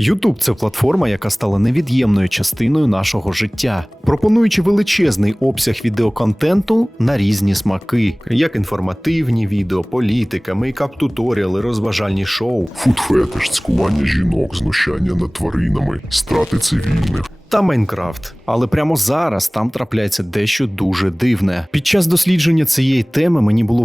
YouTube – це платформа, яка стала невід'ємною частиною нашого життя, пропонуючи величезний обсяг відеоконтенту на різні смаки, як інформативні відео, політика, мейкап-туторіали, розважальні шоу Фудфетиш, цькування жінок, знущання над тваринами, страти цивільних. Та Майнкрафт. Але прямо зараз там трапляється дещо дуже дивне. Під час дослідження цієї теми мені було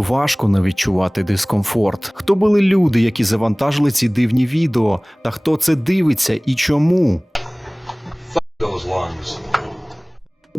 важко не відчувати дискомфорт. Хто були люди, які завантажили ці дивні відео, та хто це дивиться і чому?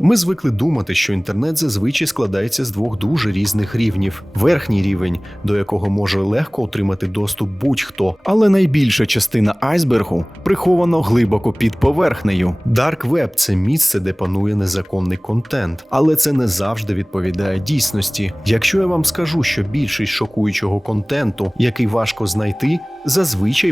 Ми звикли думати, що інтернет зазвичай складається з двох дуже різних рівнів: верхній рівень, до якого може легко отримати доступ будь-хто, але найбільша частина айсбергу приховано глибоко під поверхнею. Dark Web – це місце, де панує незаконний контент, але це не завжди відповідає дійсності. Якщо я вам скажу, що більшість шокуючого контенту, який важко знайти, зазвичай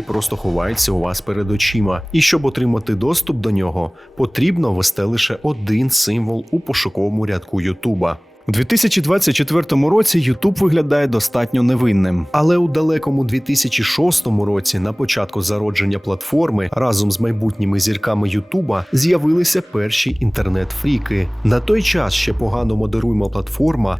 просто ховається у вас перед очима, і щоб отримати доступ до нього, потрібно ввести лише один символ у пошуковому рядку Ютуба. У 2024 році Ютуб виглядає достатньо невинним, але у далекому 2006 році, на початку зародження платформи, разом з майбутніми зірками Ютуба з'явилися перші інтернет-фріки. На той час ще погано модеруємо платформа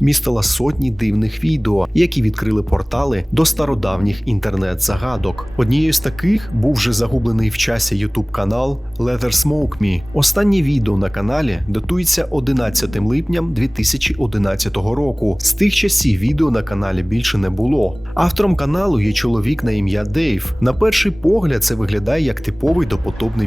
містила сотні дивних відео, які відкрили портали до стародавніх інтернет-загадок. Однією з таких був вже загублений в часі Ютуб канал Leather Smoke Me. Останнє відео на каналі датується 11 липням 2011 року. З тих часів відео на каналі більше не було. Автором каналу є чоловік на ім'я Дейв. На перший погляд це виглядає як типовий допотопний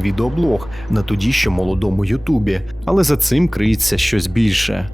відеоблог на тоді ще молодому Ютубі, але за цим криється щось більше.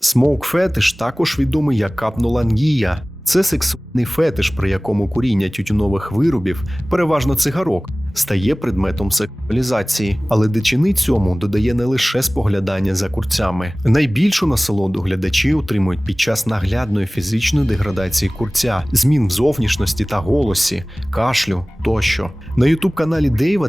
Смоук фетиш також відомий як капнулангія. Це сексуальний фетиш, при якому куріння тютюнових виробів, переважно цигарок, стає предметом сексуалізації, але дичини цьому додає не лише споглядання за курцями. Найбільшу насолоду глядачі отримують під час наглядної фізичної деградації курця, змін в зовнішності та голосі, кашлю тощо. На ютуб каналі Дейва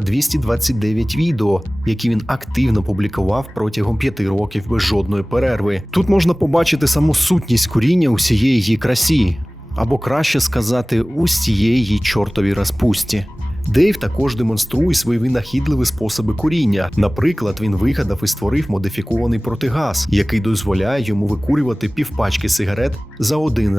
229 відео, які він активно публікував протягом п'яти років без жодної перерви. Тут можна побачити саму сутність куріння усієї її красі, або краще сказати, усієї її чортовій розпусті. Дейв також демонструє свої винахідливі способи куріння. Наприклад, він вигадав і створив модифікований протигаз, який дозволяє йому викурювати півпачки сигарет за один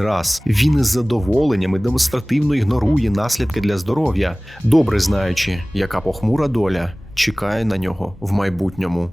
раз. Він із задоволенням і демонстративно ігнорує наслідки для здоров'я, добре знаючи, яка похмура доля чекає на нього в майбутньому.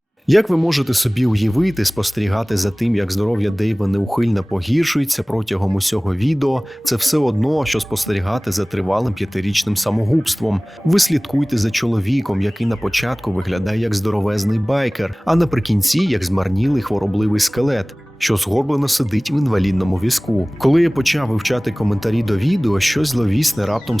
Як ви можете собі уявити, спостерігати за тим, як здоров'я Дейва неухильно погіршується протягом усього відео, це все одно, що спостерігати за тривалим п'ятирічним самогубством. Ви слідкуйте за чоловіком, який на початку виглядає як здоровезний байкер, а наприкінці як змарнілий хворобливий скелет. Що згорблено сидить в інвалідному візку. Коли я почав вивчати коментарі до відео, щось зловісне раптом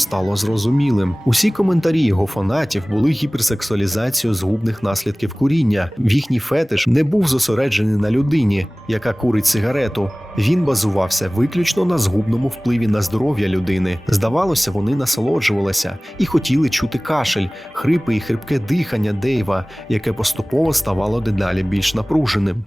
стало зрозумілим. Усі коментарі його фанатів були гіперсексуалізацією згубних наслідків куріння. Їхній фетиш не був зосереджений на людині, яка курить сигарету. Він базувався виключно на згубному впливі на здоров'я людини. Здавалося, вони насолоджувалися і хотіли чути кашель, хрипи і хрипке дихання Дейва, яке поступово ставало дедалі більш напруженим.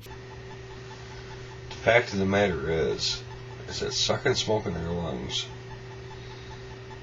Fact of the matter is, is that sucking smoke in our lungs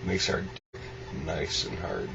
makes our dick nice and hard.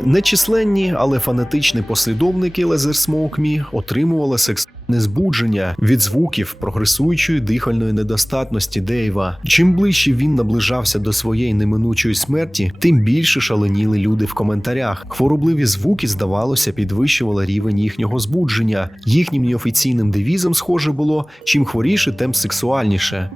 Нечисленні, але фанатичні послідовники Smoke отримували сексуальне збудження від звуків прогресуючої дихальної недостатності Дейва. Чим ближче він наближався до своєї неминучої смерті, тим більше шаленіли люди в коментарях. Хворобливі звуки, здавалося, підвищували рівень їхнього збудження. Їхнім неофіційним девізом, схоже, було чим хворіше, тим сексуальніше.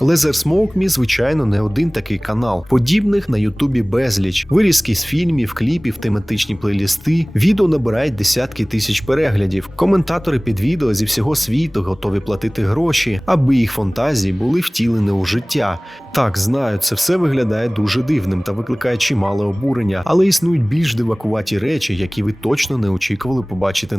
Laser Smoke Me, звичайно, не один такий канал. Подібних на Ютубі безліч. Вирізки з фільмів, кліпів, тематичні плейлісти. Відео набирають десятки тисяч переглядів. Коментатори під відео зі всього світу готові платити гроші, аби їх фантазії були втілені у життя. Так, знаю, це все виглядає дуже дивним та викликає чимале обурення, але існують більш дивакуваті речі, які ви точно не очікували побачити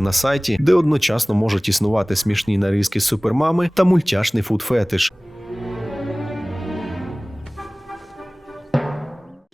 на сайті, де одночасно можуть існувати смішні нарізки супермами та мультяшний фудфетиш.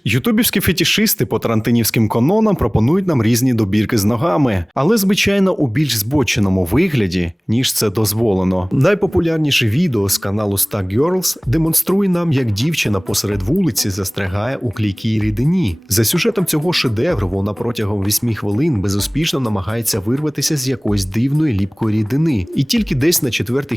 Ютубівські фетішисти по тарантинівським канонам пропонують нам різні добірки з ногами, але звичайно у більш збоченому вигляді, ніж це дозволено. Найпопулярніше відео з каналу Stag Girls демонструє нам, як дівчина посеред вулиці застрягає у клійкій рідині. За сюжетом цього шедевру вона протягом 8 хвилин безуспішно намагається вирватися з якоїсь дивної ліпкої рідини, і тільки десь на четвертій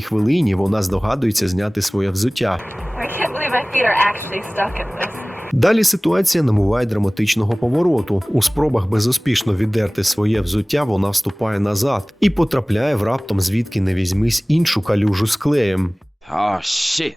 хвилині вона здогадується зняти своє взуття. I can't believe my feet are actually stuck in this. Далі ситуація набуває драматичного повороту. У спробах безуспішно віддерти своє взуття вона вступає назад і потрапляє в раптом звідки не візьмись іншу калюжу з клеєм. Oh shit.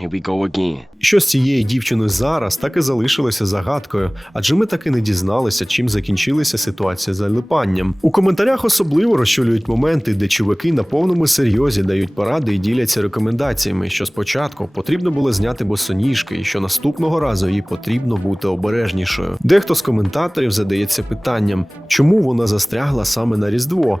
Here we go again. Що з цією дівчиною зараз, так і залишилося загадкою, адже ми таки не дізналися, чим закінчилася ситуація з залипанням. У коментарях особливо розчулюють моменти, де чуваки на повному серйозі дають поради і діляться рекомендаціями, що спочатку потрібно було зняти босоніжки, і що наступного разу їй потрібно бути обережнішою. Дехто з коментаторів задається питанням, чому вона застрягла саме на Різдво,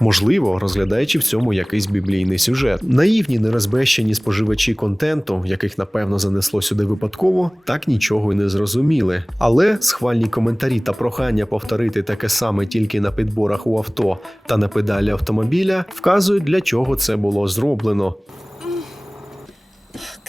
можливо, розглядаючи в цьому якийсь біблійний сюжет. Наївні нерозбещені споживачі контенту, яких напевно занесло сюди випадково, так нічого й не зрозуміли. Але схвальні коментарі та прохання повторити таке саме тільки на підборах у авто та на педалі автомобіля вказують, для чого це було зроблено.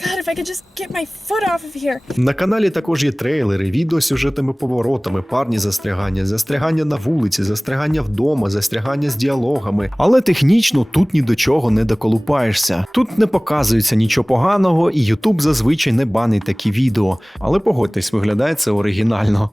God, if I could just get my foot off of here. На каналі також є трейлери, відео з сюжетними поворотами, парні застрягання, застрягання на вулиці, застрягання вдома, застрягання з діалогами. Але технічно тут ні до чого не доколупаєшся. Тут не показується нічого поганого, і Ютуб зазвичай не банить такі відео. Але погодьтесь, виглядає це оригінально.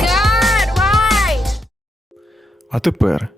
God, why? А тепер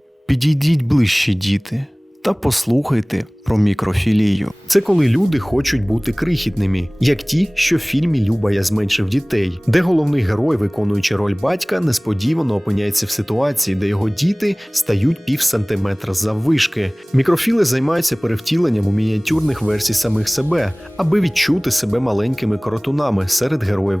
підійдіть ближче, діти, та послухайте про мікрофілію. Це коли люди хочуть бути крихітними, як ті, що в фільмі Люба я зменшив дітей, де головний герой, виконуючи роль батька, несподівано опиняється в ситуації, де його діти стають пів сантиметра заввишки. Мікрофіли займаються перевтіленням у мініатюрних версій самих себе, аби відчути себе маленькими коротунами серед героїв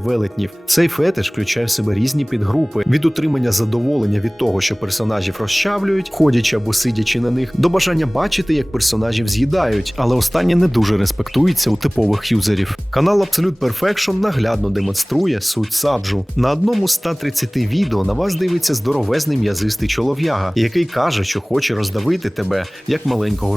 велетнів. Цей фетиш включає в себе різні підгрупи від утримання задоволення від того, що персонажів розчавлюють, ходячи або сидячи на них, до бажання бачити, як персонажів з'їдають, але останнє не дуже респектується у типових юзерів. Канал Absolute Perfection наглядно демонструє суть саджу. На одному з 130 відео на вас дивиться здоровезний м'язистий чолов'яга, який каже, що хоче роздавити тебе як маленького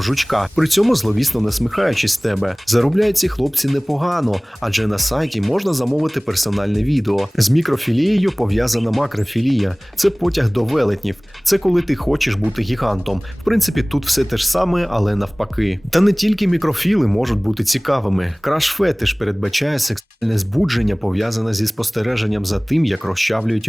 жучка. При цьому зловісно насміхаючись з тебе. Заробляють ці хлопці непогано, адже на сайті можна замовити персональне відео. З мікрофілією пов'язана макрофілія. Це потяг до велетнів. Це коли ти хочеш бути гігантом. В принципі, тут все те ж саме, але навпаки. Та не тільки мікрофіли можуть бути цікавими. Краш фетиш передбачає сексуальне збудження, пов'язане зі спостереженням за тим, як розчавлюють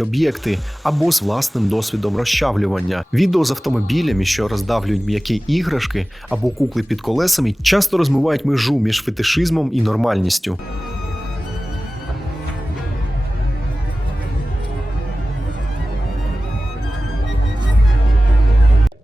об'єкти, або з власним досвідом розчавлювання. Відео з автомобілями, що роздавлюють м'які іграшки або кукли під колесами, часто розмивають межу між фетишизмом і нормальністю.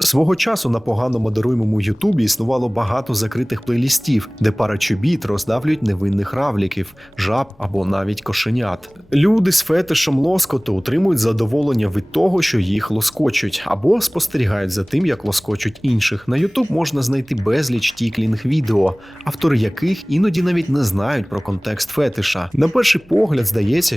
Свого часу на погано модеруємому Ютубі існувало багато закритих плейлістів, де пара чобіт роздавлюють невинних равліків, жаб або навіть кошенят. Люди з фетишем лоскоту отримують задоволення від того, що їх лоскочуть, або спостерігають за тим, як лоскочуть інших. На Ютуб можна знайти безліч тіклінг відео, автори яких іноді навіть не знають про контекст фетиша. На перший погляд здається,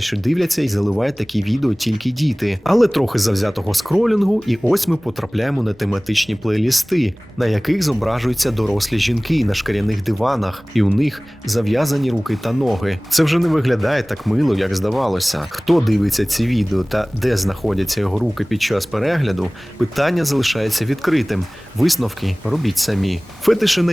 що дивляться і заливають такі відео тільки діти, але трохи завзятого скролінгу, і ось ми потрапляємо на тематичні плейлісти, на яких зображуються дорослі жінки на шкіряних диванах, і у них зав'язані руки та ноги. Це вже не виглядає так мило, як здавалося. Хто дивиться ці відео та де знаходяться його руки під час перегляду, питання залишається відкритим. Висновки робіть самі. Фетиші на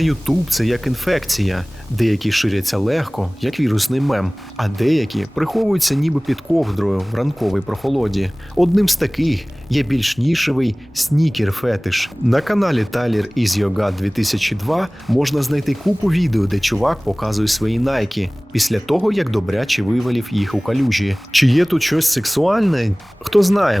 YouTube – це як інфекція. Деякі ширяться легко, як вірусний мем, а деякі приховуються ніби під ковдрою в ранковій прохолоді. Одним з таких є більш нішевий снікер фетиш. На каналі Tyler Your God 2002 можна знайти купу відео, де чувак показує свої найки після того, як добряче вивалів їх у калюжі. Чи є тут щось сексуальне? Хто знає,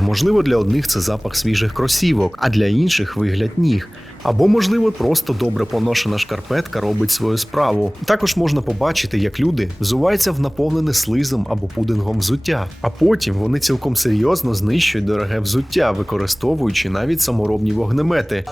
можливо, для одних це запах свіжих кросівок, а для інших вигляд ніг. Або, можливо, просто добре поношена шкарпетка робить свою справу. Також можна побачити, як люди взуваються в наповнене слизом або пудингом взуття, а потім вони цілком серйозно знищують дороге взуття, використовуючи навіть саморобні вогнемети.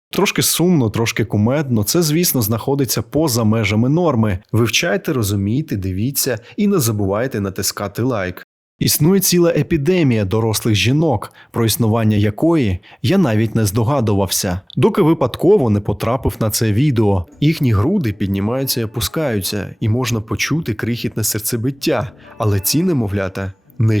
Трошки сумно, трошки кумедно. Це, звісно, знаходиться поза межами норми. Вивчайте, розумійте, дивіться і не забувайте натискати лайк. Існує ціла епідемія дорослих жінок, про існування якої я навіть не здогадувався, доки випадково не потрапив на це відео. Їхні груди піднімаються і опускаються, і можна почути крихітне серцебиття, але ці немовлята не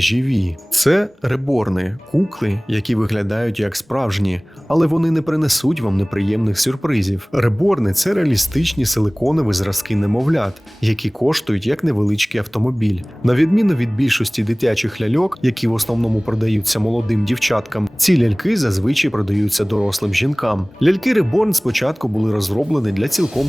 живі. Це реборни, кукли, які виглядають як справжні, але вони не принесуть вам неприємних сюрпризів. Реборни це реалістичні силиконові зразки немовлят, які коштують як невеличкий автомобіль. На відміну від більшості дитячих ляльок, які в основному продаються молодим дівчаткам, ці ляльки зазвичай продаються дорослим жінкам. Ляльки Reborn спочатку були розроблені для цілком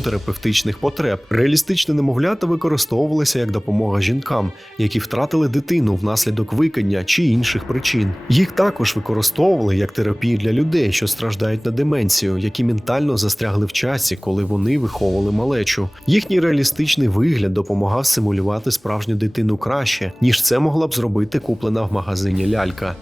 терапевтичних потреб. Реалістичні немовлята використовувалися як допомога жінкам, які втратили дитину внаслідок викидня чи інших причин. Їх також використовували як терапію для людей, що страждають на деменцію, які ментально застрягли в часі, коли вони виховували малечу. Їхній реалістичний вигляд допомагав симулювати справжню дитину краще, ніж це могла б зробити куплена в магазині лялька.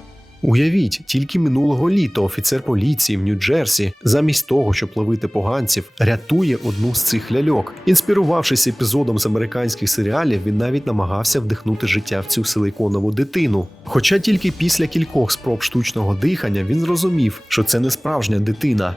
Уявіть, тільки минулого літа офіцер поліції в Нью-Джерсі, замість того, щоб ловити поганців, рятує одну з цих ляльок. Інспірувавшись епізодом з американських серіалів, він навіть намагався вдихнути життя в цю силиконову дитину. Хоча тільки після кількох спроб штучного дихання він зрозумів, що це не справжня дитина.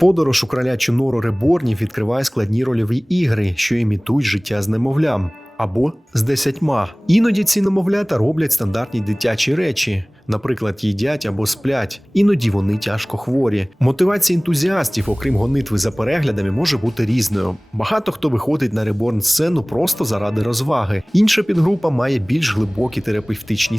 Подорож у кролячу нору реборнів відкриває складні рольові ігри, що імітують життя з немовлям. Або з десятьма. Іноді ці немовлята роблять стандартні дитячі речі, наприклад, їдять або сплять. Іноді вони тяжко хворі. Мотивація ентузіастів, окрім гонитви за переглядами, може бути різною. Багато хто виходить на реборн сцену просто заради розваги. Інша підгрупа має більш глибокі терапевтичні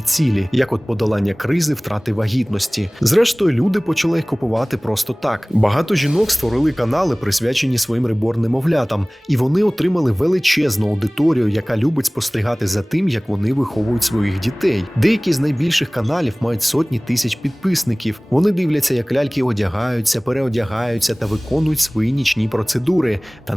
цілі, як от подолання кризи, втрати вагітності. Зрештою, люди почали їх купувати просто так. Багато жінок створили канали, присвячені своїм реборн немовлятам, і вони отримали величезну аудиторію, яка любить спостерігати за тим, як вони виховують своїх дітей. Деякі з найбільших каналів мають сотні тисяч підписників. Вони дивляться, як ляльки одягаються, переодягаються та виконують свої нічні процедури, та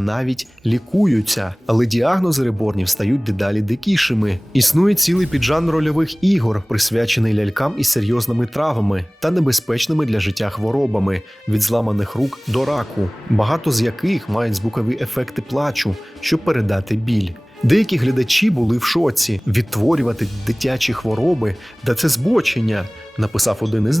навіть лікуються. Але діагнози реборнів стають дедалі дикішими. Існує цілий піджанр рольових ігор, присвячений лялькам із серйозними травмами та небезпечними для життя хворобами від зламаних рук до раку, багато з яких мають звукові ефекти плачу, щоб передати біль. Деякі глядачі були в шоці. Відтворювати дитячі хвороби, да це збочення, написав один із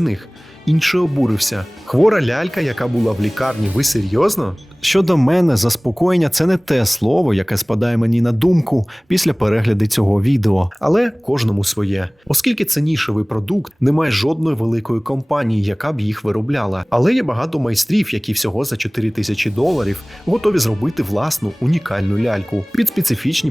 них. Інший обурився. Хвора лялька, яка була в лікарні, ви серйозно? Щодо мене, заспокоєння це не те слово, яке спадає мені на думку після перегляду цього відео, але кожному своє. Оскільки це нішевий продукт, немає жодної великої компанії, яка б їх виробляла. Але є багато майстрів, які всього за 4 тисячі доларів готові зробити власну унікальну ляльку під специфічні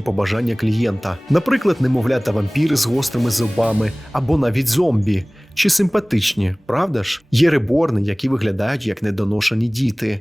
побажання клієнта. Наприклад, немовлята вампіри з гострими зубами або навіть зомбі. Чи симпатичні, правда ж? Є реборни, які виглядають як недоношені діти.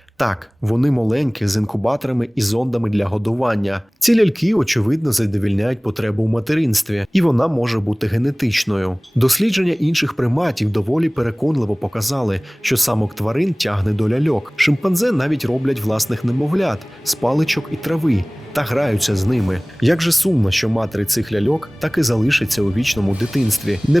Так, вони маленькі з інкубаторами і зондами для годування. Ці ляльки, очевидно, задовільняють потребу у материнстві, і вона може бути генетичною. Дослідження інших приматів доволі переконливо показали, що самок тварин тягне до ляльок. Шимпанзе навіть роблять власних немовлят з паличок і трави. Та граються з ними. Як же сумно, що матері цих ляльок так і залишаться у вічному дитинстві, не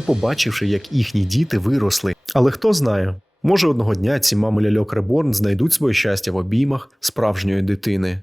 побачивши, як їхні діти виросли. Але хто знає, може одного дня ці мами ляльок Реборн знайдуть своє щастя в обіймах справжньої дитини.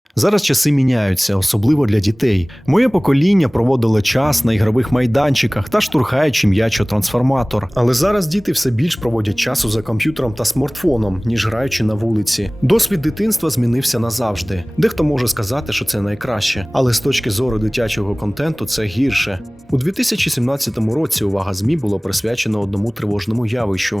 Зараз часи міняються, особливо для дітей. Моє покоління проводило час на ігрових майданчиках та штурхаючи м'ячо трансформатор. Але зараз діти все більш проводять часу за комп'ютером та смартфоном, ніж граючи на вулиці. Досвід дитинства змінився назавжди. Дехто може сказати, що це найкраще, але з точки зору дитячого контенту це гірше. У 2017 році увага ЗМІ було присвячена одному тривожному явищу.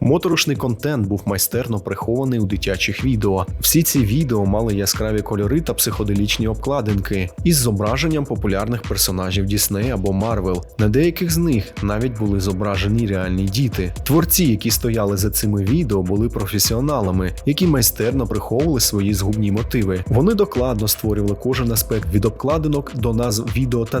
Моторошний контент був майстерно прихований у дитячих відео. Всі ці відео мали яскраві кольори та психоделічні обкладинки із зображенням популярних персонажів Дісней або Марвел. На деяких з них навіть були зображені реальні діти. Творці, які стояли за цими відео, були професіоналами, які майстерно приховували свої згубні мотиви. Вони докладно створювали кожен аспект від обкладинок до назв відео та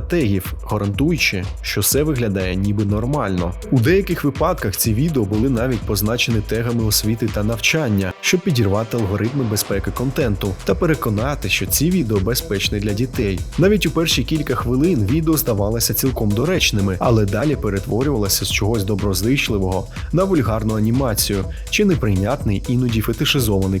тегів, гарантуючи, що все виглядає ніби нормально. У деяких випадках ці відео були навіть позначені тегами освіти та навчання, щоб підірвати алгоритми безпеки контенту та переконати, що ці відео безпечне для дітей. Навіть у перші кілька хвилин відео здавалося цілком доречними, але далі перетворювалося з чогось доброзичливого на вульгарну анімацію чи неприйнятний іноді фетишизований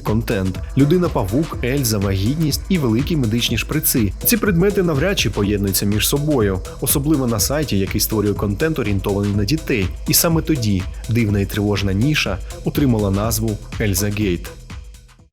контент. Людина-павук, Ельза, вагітність і великі медичні шприци. Ці предмети навряд чи поєднуються між собою, особливо на сайті, який створює контент орієнтований на дітей. І саме тоді дивна і тривожна ніша отримала назву Ельза Гейт.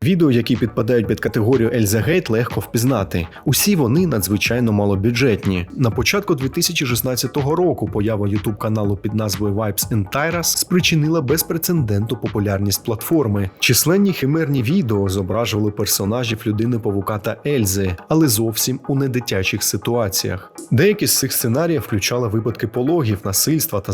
Відео, які підпадають під категорію Ельза Гейт, легко впізнати. Усі вони надзвичайно малобюджетні. На початку 2016 року поява youtube каналу під назвою Vibes and Tyras спричинила безпрецедентну популярність платформи. Численні химерні відео зображували персонажів людини Павука та Ельзи, але зовсім у недитячих ситуаціях. Деякі з цих сценаріїв включали випадки пологів, насильства та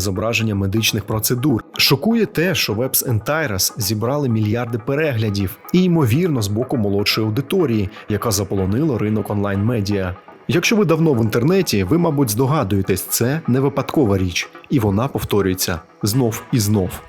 зображення медичних процедур. Шокує те, що Webs and Tyras зібрали мільярди переглядів і, ймовірно, з боку молодшої аудиторії, яка заполонила ринок онлайн-медіа. Якщо ви давно в інтернеті, ви, мабуть, здогадуєтесь, це не випадкова річ, і вона повторюється знов і знов.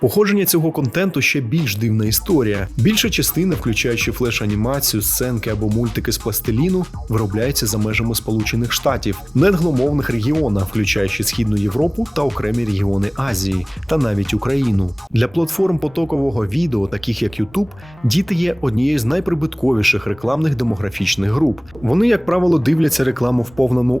Походження цього контенту ще більш дивна історія. Більша частина, включаючи флеш-анімацію, сценки або мультики з пластиліну, виробляється за межами Сполучених Штатів, в неангломовних регіонах, включаючи Східну Європу та окремі регіони Азії, та навіть Україну. Для платформ потокового відео, таких як YouTube, діти є однією з найприбутковіших рекламних демографічних груп. Вони, як правило, дивляться рекламу в повному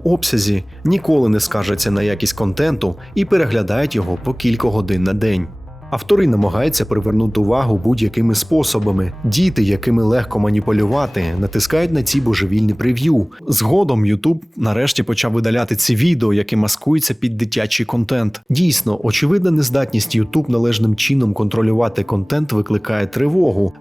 обсязі, ніколи не скаржаться на якість контенту і переглядають його по кілька годин на день. Автори намагаються привернути увагу будь-якими способами. Діти, якими легко маніпулювати, натискають на ці божевільні прев'ю. Згодом YouTube нарешті почав видаляти ці відео, які маскуються під дитячий контент. Дійсно, очевидна нездатність YouTube належним чином контролювати контент викликає тривогу,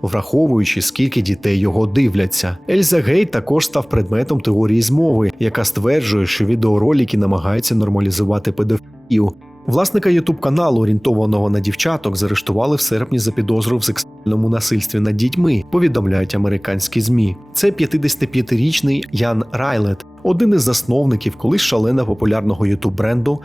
враховуючи скільки дітей його дивляться. Ельза Гейт також став предметом теорії змови, яка стверджує, що відеоролики намагаються нормалізувати педофілію. Власника Ютуб каналу, орієнтованого на дівчаток, заарештували в серпні за підозру в сексуальному насильстві над дітьми, повідомляють американські змі. Це 55-річний Ян Райлет, один із засновників колись шалено популярного ютуб бренду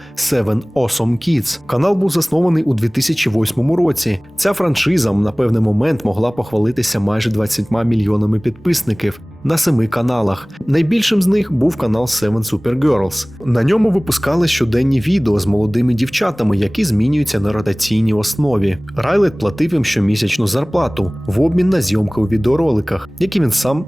Seven Awesome Kids. Канал був заснований у 2008 році. Ця франшиза на певний момент могла похвалитися майже 20 мільйонами підписників на семи каналах. Найбільшим з них був канал Seven Super Girls. На ньому випускали щоденні відео з молодими дівчатами, які змінюються на ротаційній основі. Райлет платив їм щомісячну зарплату в обмін на зйомки у відеороликах, які він сам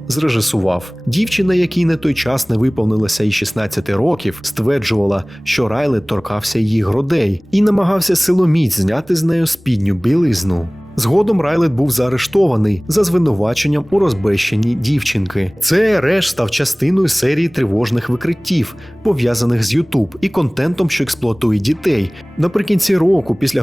зрежисував. Дівчина, якій на той час не виповнилося і 16 років, стверджувала, що Райлет торкався її грудей і намагався силоміць зняти з нею спідню білизну. Згодом Райлет був заарештований за звинуваченням у розбещенні дівчинки. Цей арешт став частиною серії тривожних викриттів, пов'язаних з YouTube і контентом, що експлуатує дітей. Наприкінці року, після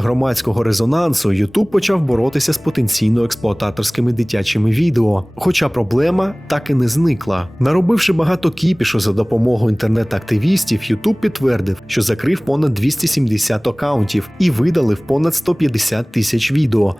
громадського резонансу, YouTube почав боротися з потенційно експлуататорськими дитячими відео. Хоча проблема так і не зникла. Наробивши багато кіпішу за допомогою інтернет-активістів, YouTube підтвердив, що закрив понад 270 акаунтів і видалив понад 150 тисяч відео.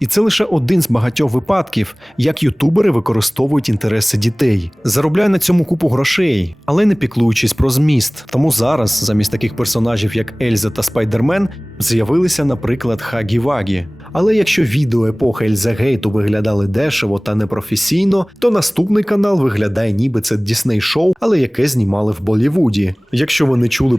І це лише один з багатьох випадків, як ютубери використовують інтереси дітей. Заробляють на цьому купу грошей, але не піклуючись про зміст. Тому зараз, замість таких персонажів, як Ельза та Спайдермен, з'явилися, наприклад, Хагі Вагі. Але якщо відео епохи Ельза Гейту виглядали дешево та непрофесійно, то наступний канал виглядає ніби це Дісней шоу, але яке знімали в Болівуді. Якщо ви не чули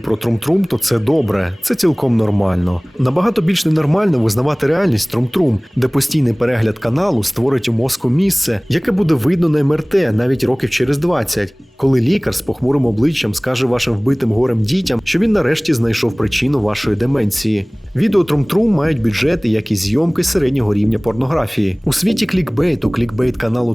про Трум-Трум, то це добре, це цілком нормально. Набагато більш ненормально визнавати реальність Трум-Трум, де постійний перегляд каналу створить у мозку місце, яке буде видно на МРТ навіть років через 20, коли лікар з похмурим обличчям скаже вашим вбитим горем дітям, що він нарешті знайшов причину вашої деменції. Відео Трум-Трум мають бюджети, як і зйомки середнього рівня порнографії. У світі клікбейту клікбейт каналу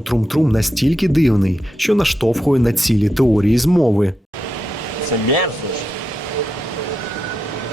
Трум-Трум настільки дивний, що наштовхує на цілі теорії змови. Це мерзость.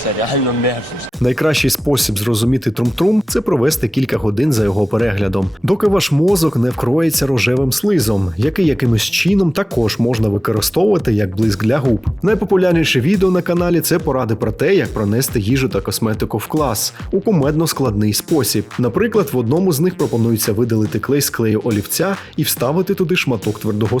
Це реально мерзость. Найкращий спосіб зрозуміти трум-трум це провести кілька годин за його переглядом, доки ваш мозок не вкроється рожевим слизом, який якимось чином також можна використовувати як блиск для губ. Найпопулярніше відео на каналі це поради про те, як пронести їжу та косметику в клас у кумедно складний спосіб. Наприклад, в одному з них пропонується видалити клей з клею олівця і вставити туди шматок твердого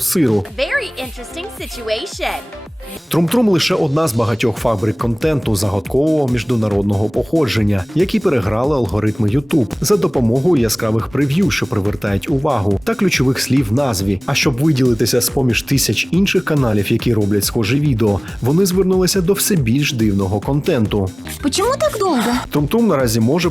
сиру. Very interesting situation. Трум-Трум лише одна з багатьох фабрик контенту загадкового міжнародного походження, які переграли алгоритми YouTube за допомогою яскравих прев'ю, що привертають увагу, та ключових слів в назві. А щоб виділитися з поміж тисяч інших каналів, які роблять схожі відео, вони звернулися до все більш дивного контенту. Почему так долго? Трум-Трум наразі може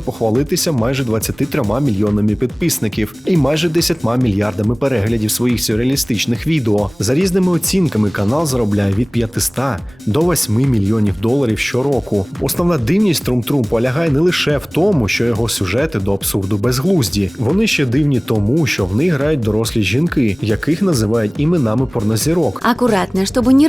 похвалитися майже 23 мільйонами підписників і майже 10 мільярдами переглядів своїх сюрреалістичних відео. За різними оцінками канал заробляє від 500 до 8 мільйонів доларів щороку. Основна дивність Трум-Трум полягає не лише в тому, що його сюжети до абсурду безглузді. Вони ще дивні тому, що в них грають дорослі жінки, яких називають іменами порнозірок. Акуратно, щоб не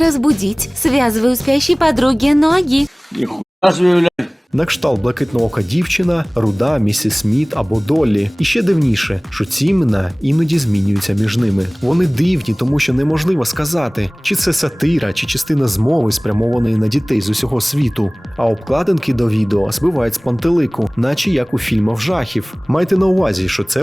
розбудіть, зв'язую у спящей подруги ноги. Блядь. На кшталт блакитноока дівчина, руда, місіс Сміт або Доллі. І ще дивніше, що ці імена іноді змінюються між ними. Вони дивні, тому що неможливо сказати, чи це сатира, чи частина змови, спрямованої на дітей з усього світу. А обкладинки до відео збивають з пантелику, наче як у фільмах жахів. Майте на увазі, що це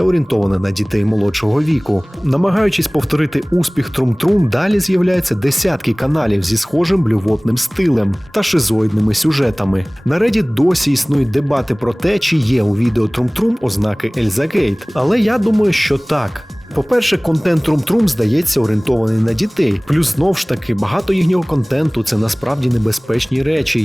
орієнтоване на дітей молодшого віку. Намагаючись повторити успіх Трум-Трум, далі з'являються десятки каналів зі схожим блювотним стилем та шизоїдними сюжетами. На Reddit досі існують дебати про те, чи є у відео Трум-Трум ознаки Ельзагейт, але я думаю, що так. По-перше, контент Трум-Трум здається орієнтований на дітей. Плюс знов ж таки багато їхнього контенту це насправді небезпечні речі,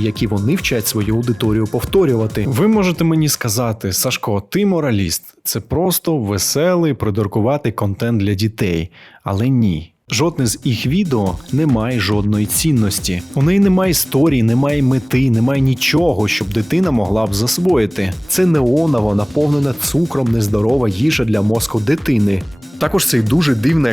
які вони вчать свою аудиторію повторювати. Ви можете мені сказати, Сашко, ти мораліст. Це просто веселий, придуркуватий контент для дітей. Але ні. Жодне з їх відео не має жодної цінності. У неї немає історії, немає мети, немає нічого, щоб дитина могла б засвоїти. Це неонова, наповнена цукром нездорова їжа для мозку дитини. Також цей дуже дивний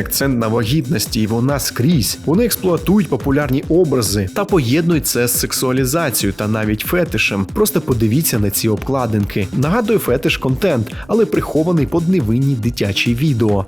акцент на вагітності, і вона скрізь. Вони експлуатують популярні образи та поєднують це з сексуалізацією та навіть фетишем. Просто подивіться на ці обкладинки. Нагадує фетиш контент, але прихований под невинні дитячі відео.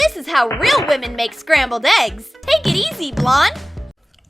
This is how real women make scrambled eggs. Take it easy, blonde.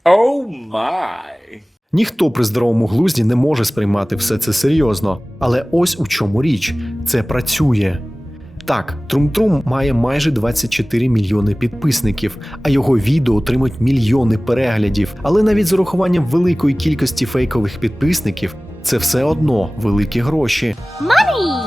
Oh my. Ніхто при здоровому глузді не може сприймати все це серйозно. Але ось у чому річ це працює. Так, Трум-Трум має майже 24 мільйони підписників, а його відео отримують мільйони переглядів. Але навіть з урахуванням великої кількості фейкових підписників це все одно великі гроші. Money!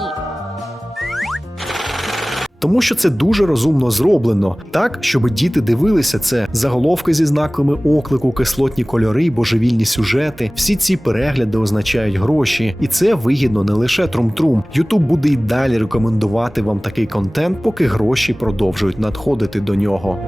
Тому що це дуже розумно зроблено, так щоб діти дивилися це заголовки зі знаками оклику, кислотні кольори, божевільні сюжети. Всі ці перегляди означають гроші, і це вигідно не лише Трум-Трум. Ютуб буде й далі рекомендувати вам такий контент, поки гроші продовжують надходити до нього.